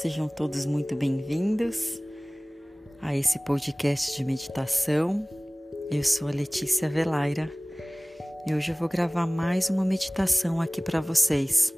sejam todos muito bem-vindos a esse podcast de meditação. Eu sou a Letícia Velaira e hoje eu vou gravar mais uma meditação aqui para vocês.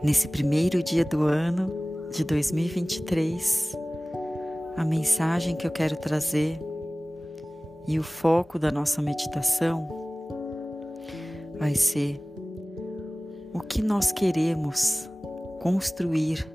Nesse primeiro dia do ano de 2023, a mensagem que eu quero trazer e o foco da nossa meditação vai ser o que nós queremos construir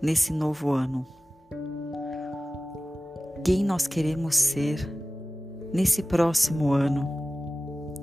nesse novo ano. Quem nós queremos ser nesse próximo ano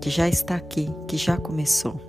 que já está aqui, que já começou.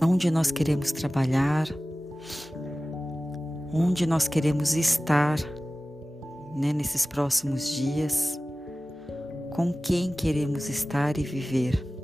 Onde nós queremos trabalhar, onde nós queremos estar né, nesses próximos dias, com quem queremos estar e viver.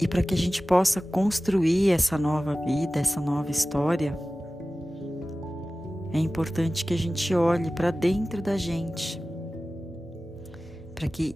E para que a gente possa construir essa nova vida, essa nova história, é importante que a gente olhe para dentro da gente, para que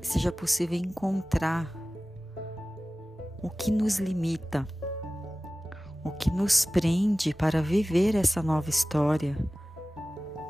seja possível encontrar o que nos limita, o que nos prende para viver essa nova história,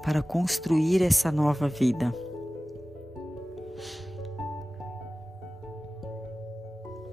para construir essa nova vida.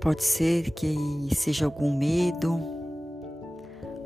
Pode ser que seja algum medo,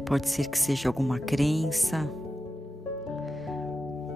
pode ser que seja alguma crença,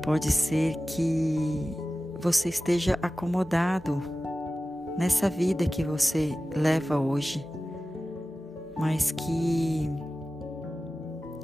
pode ser que você esteja acomodado nessa vida que você leva hoje, mas que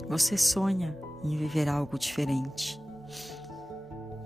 você sonha em viver algo diferente,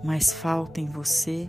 mas falta em você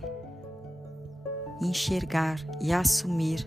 enxergar e assumir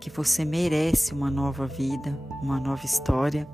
que você merece uma nova vida, uma nova história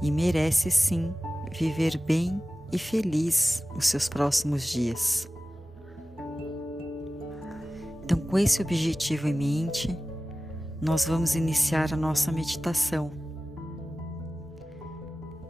e merece sim viver bem e feliz os seus próximos dias. Então, com esse objetivo em mente, nós vamos iniciar a nossa meditação.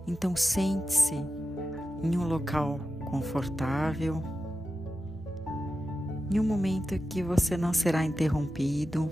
Então, sente-se em um local confortável em um momento que você não será interrompido.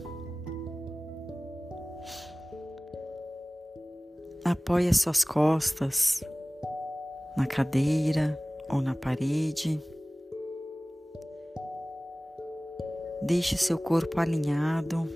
Apoie as suas costas na cadeira ou na parede. Deixe seu corpo alinhado,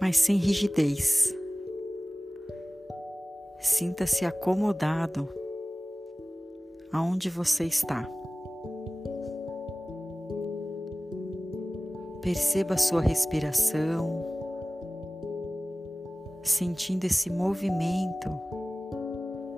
mas sem rigidez. Sinta-se acomodado aonde você está. Perceba a sua respiração, sentindo esse movimento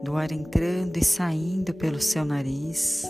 do ar entrando e saindo pelo seu nariz.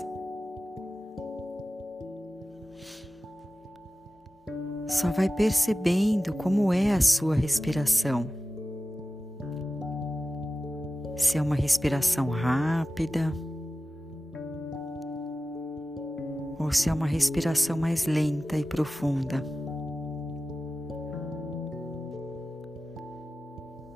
Só vai percebendo como é a sua respiração. Se é uma respiração rápida ou se é uma respiração mais lenta e profunda.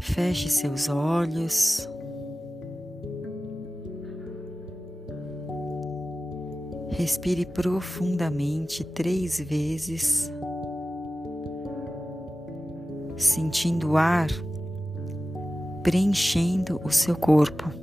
Feche seus olhos. Respire profundamente três vezes, sentindo o ar preenchendo o seu corpo.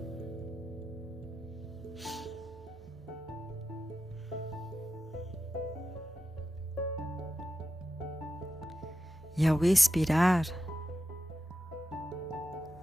Ao expirar,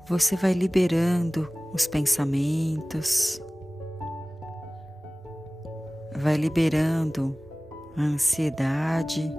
você vai liberando os pensamentos, vai liberando a ansiedade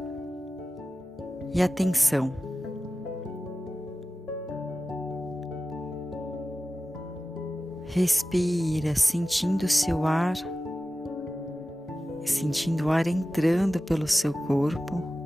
e a tensão. Respira, sentindo o seu ar, sentindo o ar entrando pelo seu corpo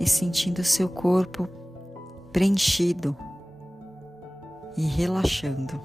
e sentindo seu corpo preenchido e relaxando.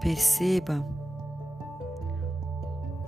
Perceba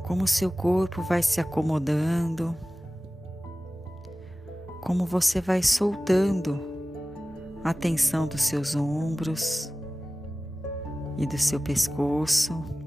como seu corpo vai se acomodando, como você vai soltando a tensão dos seus ombros e do seu pescoço.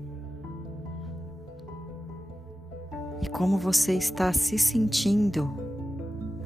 Como você está se sentindo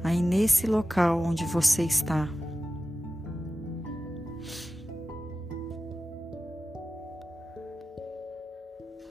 aí nesse local onde você está.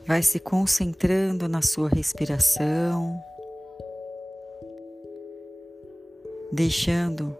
Vai se concentrando na sua respiração, deixando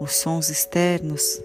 os sons externos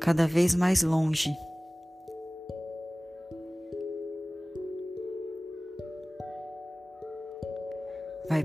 cada vez mais longe.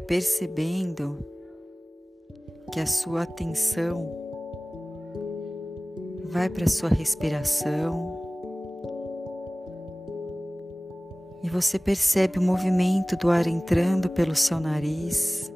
Percebendo que a sua atenção vai para a sua respiração e você percebe o movimento do ar entrando pelo seu nariz,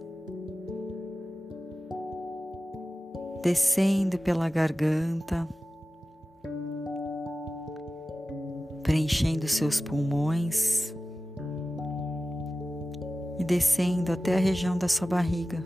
descendo pela garganta, preenchendo seus pulmões descendo até a região da sua barriga.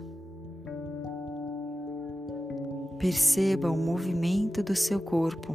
Perceba o movimento do seu corpo.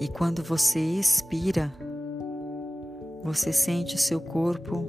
E quando você expira, você sente o seu corpo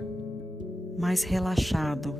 mais relaxado.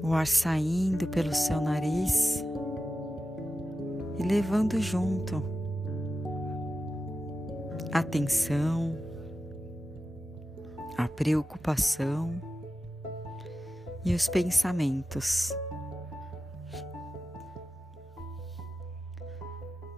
O ar saindo pelo seu nariz e levando junto a tensão, a preocupação e os pensamentos.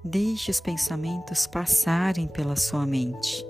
Deixe os pensamentos passarem pela sua mente.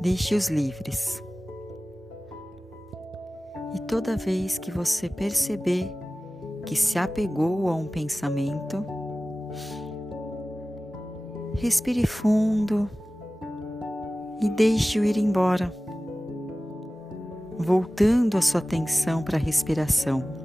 Deixe-os livres. E toda vez que você perceber que se apegou a um pensamento, respire fundo e deixe-o ir embora, voltando a sua atenção para a respiração.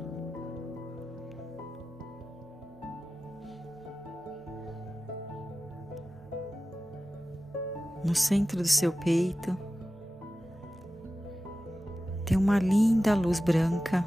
no centro do seu peito, tem uma linda luz branca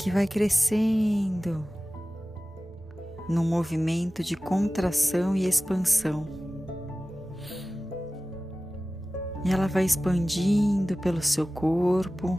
que vai crescendo num movimento de contração e expansão. E ela vai expandindo pelo seu corpo,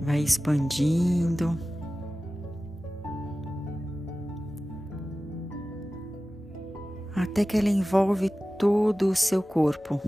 vai expandindo. até que ela envolve todo o seu corpo.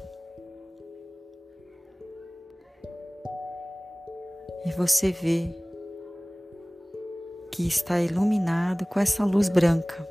E você vê que está iluminado com essa luz branca.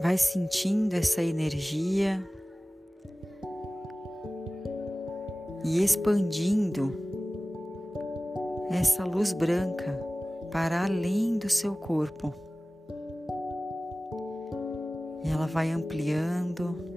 Vai sentindo essa energia e expandindo essa luz branca para além do seu corpo. E ela vai ampliando,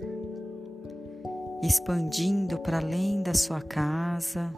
expandindo para além da sua casa,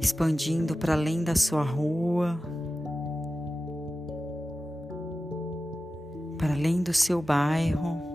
expandindo para além da sua rua, para além do seu bairro.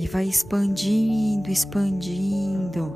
e vai expandindo, expandindo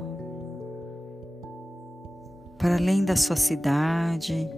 para além da sua cidade,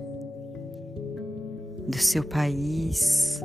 do seu país.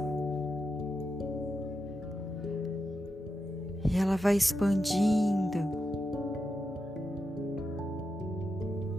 Vai expandindo,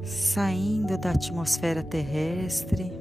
saindo da atmosfera terrestre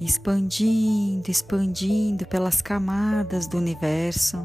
expandindo, expandindo pelas camadas do universo.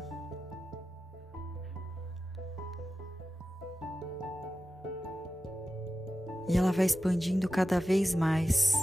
E ela vai expandindo cada vez mais.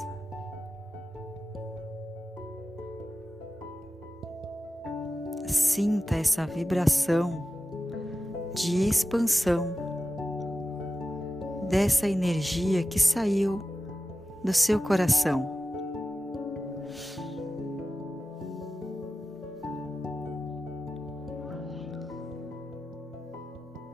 Sinta essa vibração de expansão dessa energia que saiu do seu coração.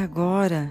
agora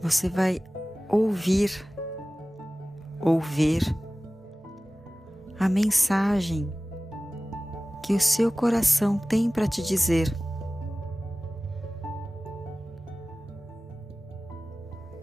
você vai ouvir ou ver a mensagem que o seu coração tem para te dizer.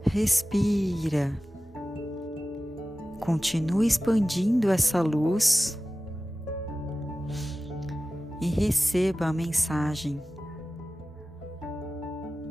Respira. Continue expandindo essa luz e receba a mensagem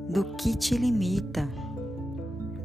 do que te limita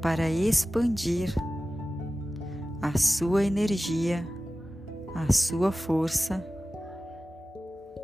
para expandir a sua energia, a sua força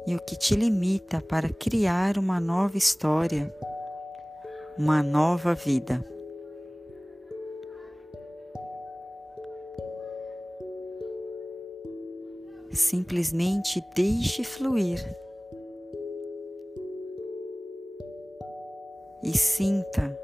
e o que te limita para criar uma nova história, uma nova vida. Simplesmente deixe fluir e sinta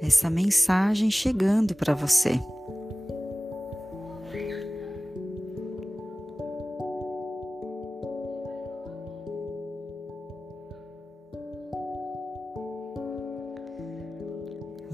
essa mensagem chegando para você.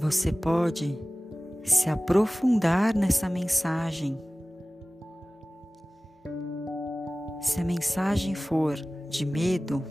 Você pode se aprofundar nessa mensagem. Se a mensagem for de medo,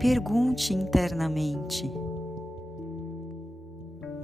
pergunte internamente: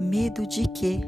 medo de quê?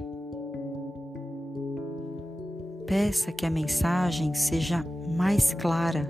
Peça que a mensagem seja mais clara,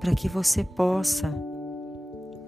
para que você possa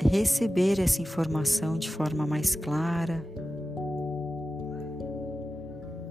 receber essa informação de forma mais clara,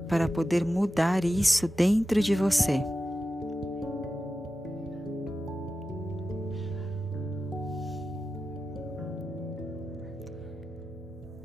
para poder mudar isso dentro de você.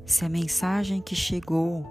Se a mensagem que chegou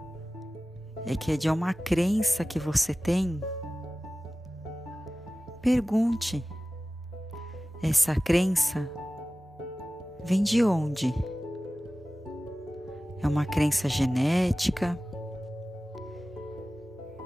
é que é de uma crença que você tem, pergunte: essa crença vem de onde? É uma crença genética?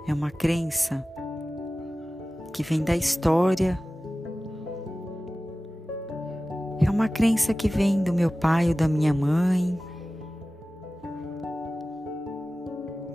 É uma crença que vem da história? É uma crença que vem do meu pai ou da minha mãe?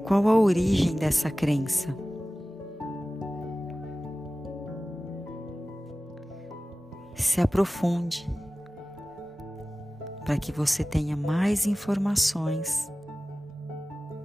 Qual a origem dessa crença? Se aprofunde para que você tenha mais informações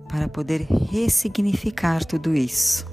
para poder ressignificar tudo isso.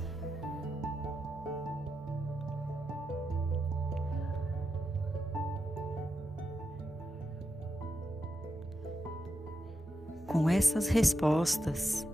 Com essas respostas,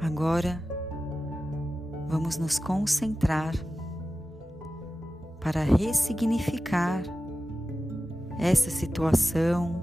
Agora vamos nos concentrar para ressignificar essa situação,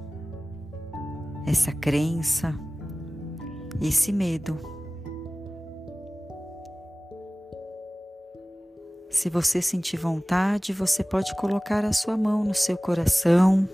essa crença, esse medo. Se você sentir vontade, você pode colocar a sua mão no seu coração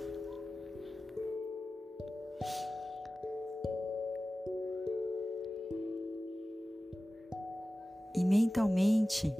e mentalmente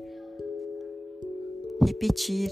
repetir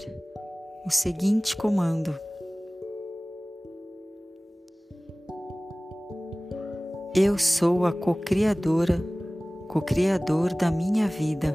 o seguinte comando: Eu sou a co-criadora, co-criador da minha vida.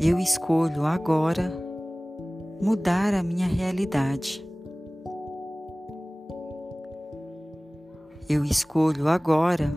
Eu escolho agora mudar a minha realidade. Eu escolho agora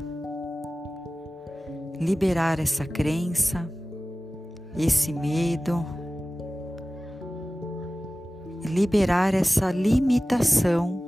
liberar essa crença, esse medo, liberar essa limitação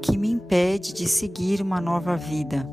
que me impede de seguir uma nova vida.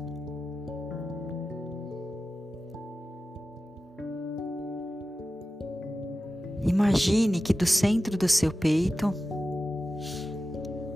Imagine que do centro do seu peito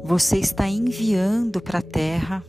você está enviando para a Terra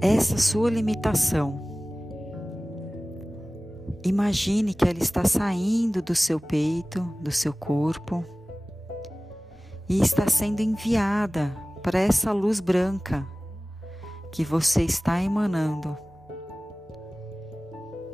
essa sua limitação. Imagine que ela está saindo do seu peito, do seu corpo, e está sendo enviada para essa luz branca que você está emanando.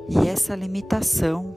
E essa limitação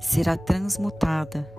será transmutada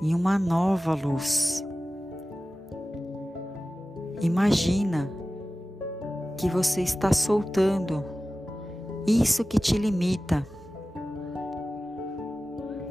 em uma nova luz. Imagina que você está soltando isso que te limita,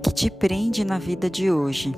que te prende na vida de hoje.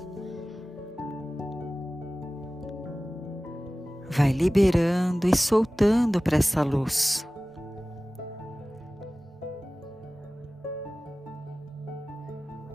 Vai liberando e soltando para essa luz.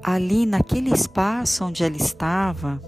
ali naquele espaço onde ela estava,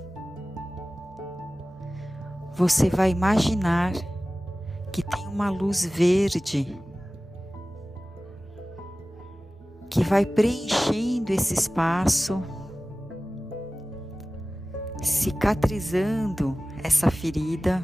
você vai imaginar que tem uma luz verde que vai preenchendo esse espaço, cicatrizando essa ferida.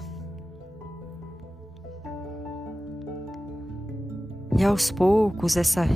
E aos poucos essa,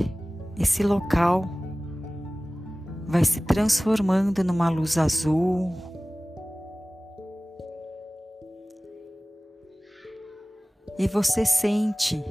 esse local vai se transformando numa luz azul. E você sente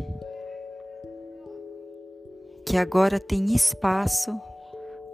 que agora tem espaço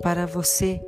para você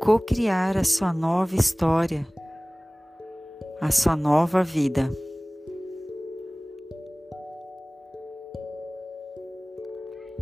co-criar a sua nova história, a sua nova vida.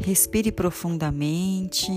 Respire profundamente.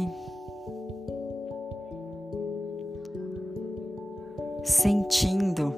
sentindo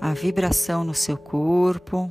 a vibração no seu corpo.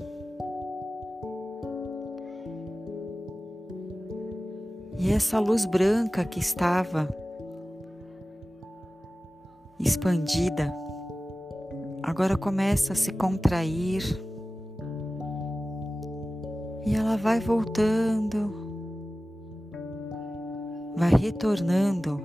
E essa luz branca que estava expandida, agora começa a se contrair. E ela vai voltando, vai retornando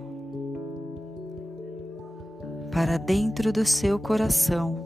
para dentro do seu coração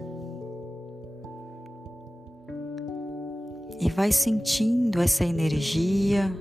e vai sentindo essa energia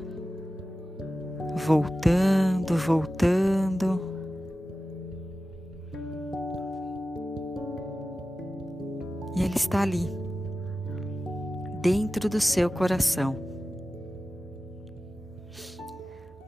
voltando, voltando. E ele está ali, dentro do seu coração.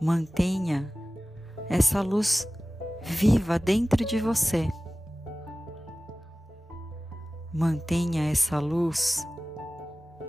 Mantenha essa luz viva dentro de você. Mantenha essa luz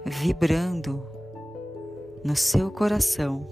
vibrando no seu coração.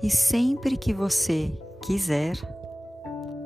E sempre que você quiser,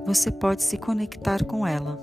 você pode se conectar com ela.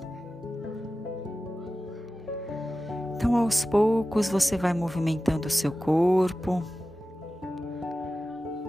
Então, aos poucos, você vai movimentando o seu corpo,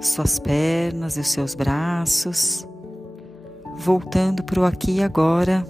suas pernas e os seus braços, voltando para o aqui e agora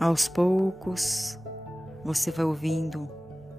Aos poucos, você vai ouvindo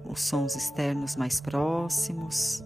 os sons externos mais próximos.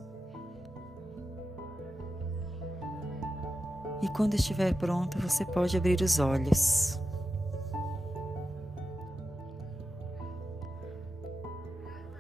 E quando estiver pronto, você pode abrir os olhos.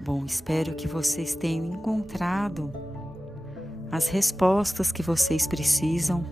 Bom, espero que vocês tenham encontrado as respostas que vocês precisam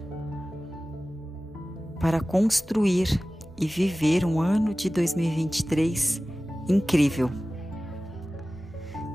para construir e viver um ano de 2023 incrível.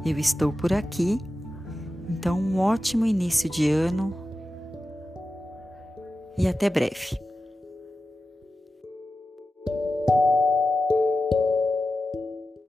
Eu estou por aqui, então um ótimo início de ano e até breve.